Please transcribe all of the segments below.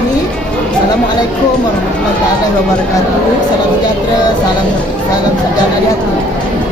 Bismillahirrahmanirrahim. Assalamualaikum warahmatullahi wabarakatuh. Salam sejahtera, salam salam sejahtera di hati.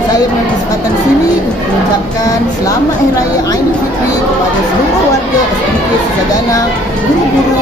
Saya mengambil kesempatan sini untuk mengucapkan selamat Hari Raya Aidilfitri kepada seluruh warga SMK Sesajana, guru-guru,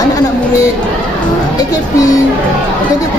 anak-anak murid, AKP, perkhidmatan,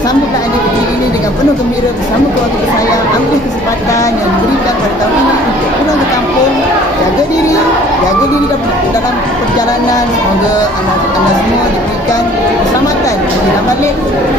sambutlah Aidilfitri ini dengan penuh gembira bersama keluarga saya. Ambil kesempatan yang diberikan pada tahun ini untuk pulang ke kampung, jaga diri, jaga diri dalam perjalanan. Semoga anda semua diberikan keselamatan dan balik.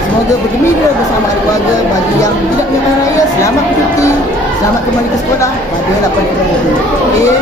Semoga bergembira bersama keluarga bagi yang tidak hari raya. Selamat bercuti, selamat kembali ke sekolah pada 8 Oktober. Okey,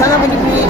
salam Aidilfitri.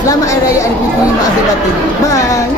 Selamat Hari Raya Aidilfitri. Maaf batin. Bye.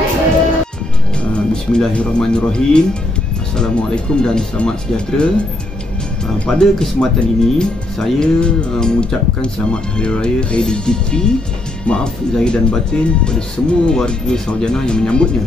Uh, Bismillahirrahmanirrahim. Assalamualaikum dan selamat sejahtera. Uh, pada kesempatan ini, saya uh, mengucapkan selamat Hari Raya Aidilfitri. Maaf zahir dan batin kepada semua warga Saujana yang menyambutnya.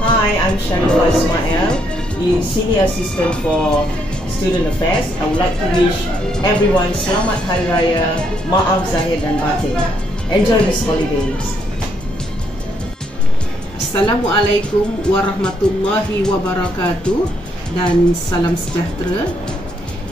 Hi, I'm Sharifah Ismail, the Senior Assistant for Student Affairs. I would like to wish everyone Selamat Hari Raya, Maaf Zahir dan Batin. Enjoy these holidays. Assalamualaikum warahmatullahi wabarakatuh dan salam sejahtera.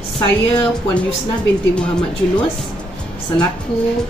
Saya Puan Yusna binti Muhammad Julus selaku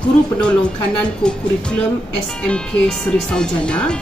Guru Penolong Kanan Kurikulum SMK Seri Saujana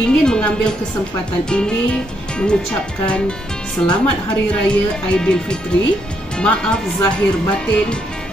ingin mengambil kesempatan ini mengucapkan Selamat Hari Raya Aidilfitri, maaf zahir batin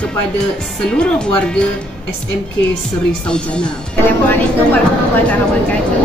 kepada seluruh warga SMK Seri Saujana. Assalamualaikum warahmatullahi wabarakatuh.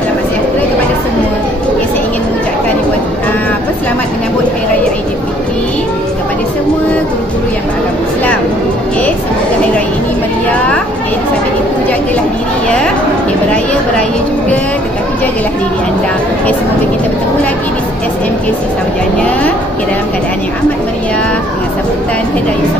Selamat sejahtera kepada semua. Saya ingin mengucapkan uh, apa selamat menyambut Hari Raya Aidilfitri kepada semua guru-guru yang beragama Islam. Okay, semoga Hari Raya ini meriah. Okay, di samping itu jagalah diri ya. Okay, beraya beraya juga, tetapi jagalah diri anda. Okay, semoga kita bertemu lagi di SMK Seri Saujana. Okay, dalam keadaan yang amat meriah dengan sambutan Hari Raya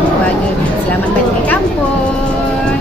Selamat balik ke kampung.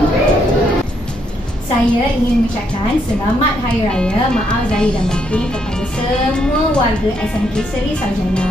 Saya ingin mengucapkan selamat Hari Raya Maaf Zahir dan Batin kepada semua warga SMK Seri Sarjana.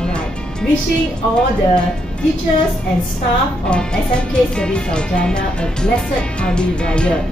Alright. Wishing all the teachers and staff of SMK Seri Sarjana a blessed Hari Raya.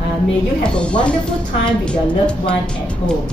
Uh, may you have a wonderful time with your loved one at home.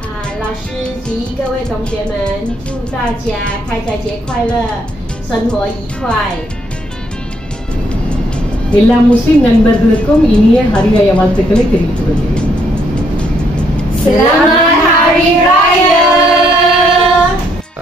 啊，老师及各位同学们，祝大家开斋节快乐， 生活愉快。 எல்லா முஸ்லிம் நண்பர்களுக்கும் இனிய ஹரி ராயா வாழ்த்துக்களை தெரிவித்துக் கொள்கிறேன் Selamat Hari Raya!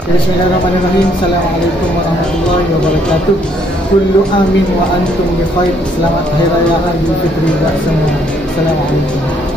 Bismillahirrahmanirrahim. Assalamualaikum warahmatullahi wabarakatuh. Kullu amin wa antum bi khair. Selamat Hari Raya Aidilfitri buat semua. Assalamualaikum.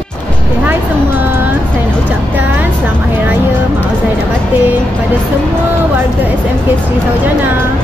Zahir dan kepada semua warga SMK Sri Saujana.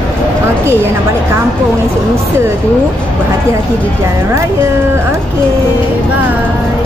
Okey, yang nak balik kampung esok lusa tu, berhati-hati di jalan raya. Okey, bye.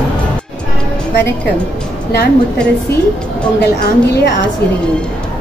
வணக்கம் நான் முத்தரசி உங்கள் ஆங்கிலேய ஆசிரியை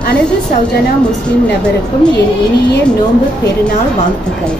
அனது சௌஜனா முஸ்லிம் நபருக்கும் என் இனிய நோன்பு பெருநாள் வாழ்த்துக்கள்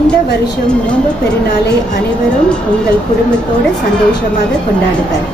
இந்த வருஷம் நோன்பு பெருநாளை அனைவரும் உங்கள் குடும்பத்தோடு சந்தோஷமாக கொண்டாடுவர்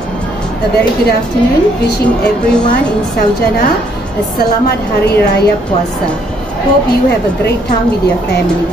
A very good afternoon, wishing everyone in Saujana a Selamat Hari Raya Puasa. Hope you have a great time with your family.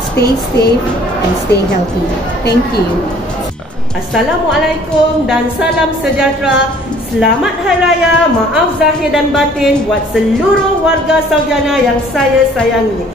Stay safe and stay healthy. Thank you. Assalamualaikum dan salam sejahtera. Selamat Hari Raya, maaf zahir dan batin buat seluruh warga Saujana yang saya sayangi.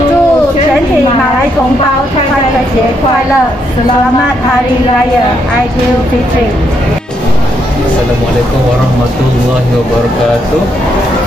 祝全体马来同胞开斋节快乐！Selamat Hari Raya Aidilfitri。 Assalamualaikum warahmatullahi wabarakatuh.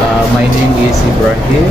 Uh, my name is Ibrahim.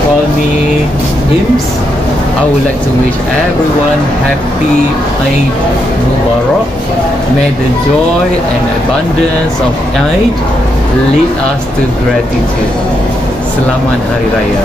Call me Hims. I would like to wish everyone happy Eid Mubarak. May the joy and abundance of Eid lead us to gratitude. Selamat Hari Raya.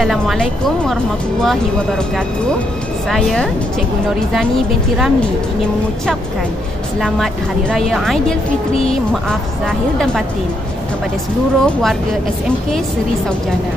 Assalamualaikum warahmatullahi wabarakatuh. Saya Cikgu Norizani binti Ramli ingin mengucapkan selamat Hari Raya Aidilfitri, maaf zahir dan batin kepada seluruh warga SMK Seri Saujana.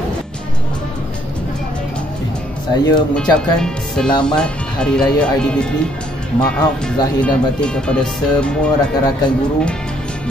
Saya mengucapkan selamat Hari Raya Aidilfitri. Maaf zahir dan batin kepada semua rakan-rakan guru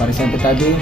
barisan pentadbir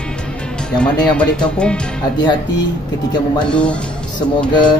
yang mana yang balik kampung hati-hati ketika memandu semoga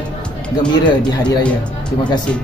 gembira di hari raya. Terima kasih.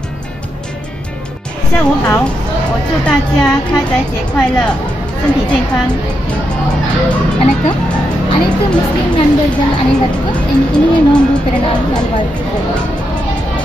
下午好， 我祝大家开斋节快乐，身体健康。 வணக்கம் அனைத்து முஸ்லிம் நண்பர்கள் அனைவருக்கும் என் இனிய நோன்பு பிறநாள் நல்வாழ்த்துக்கள்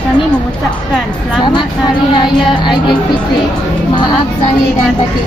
Kami mengucapkan Selamat Hari Raya Aidilfitri. Maaf zahir dan batin.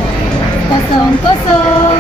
Kosong kosong.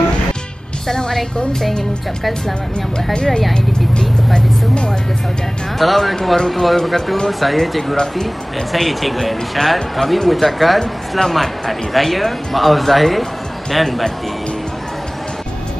Assalamualaikum. Saya ingin mengucapkan selamat menyambut Hari Raya Aidilfitri kepada semua warga Saujana. Assalamualaikum warahmatullahi wabarakatuh. Saya Cikgu Rafi dan saya Cikgu Elishal. Kami mengucapkan Selamat Hari Raya maaf zahir dan batin.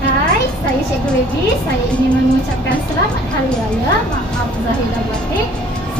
Hai, saya Cikgu Regis. Saya ingin mengucapkan selamat Hari Raya. Maaf zahir dan batin.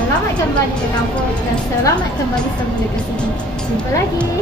Selamat kembali ke kampung dan selamat kembali semula ke sini. Jumpa lagi.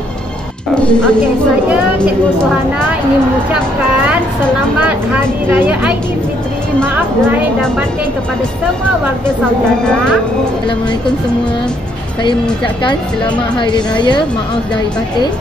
Okey, saya Cikgu Suhana ingin mengucapkan selamat Hari Raya Aidilfitri. Maaf lahir dan batin kepada semua warga Saujana. Assalamualaikum semua. Saya mengucapkan selamat Hari Raya, maaf zahir batin.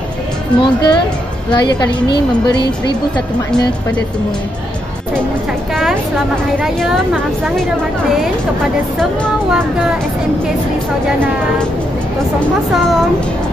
Semoga raya kali ini memberi seribu satu makna kepada semua. Saya mengucapkan selamat Hari Raya, maaf zahir dan batin kepada semua warga SMK Sri Saujana. Kosong kosong. Assalamualaikum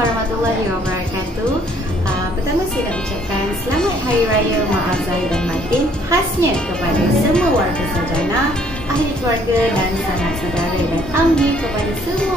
warahmatullahi wabarakatuh. Uh, pertama saya nak ucapkan selamat Hari Raya Maaf Zahir dan Batin khasnya kepada semua warga Sarjana, ahli keluarga dan sanak saudara dan ambil kepada semua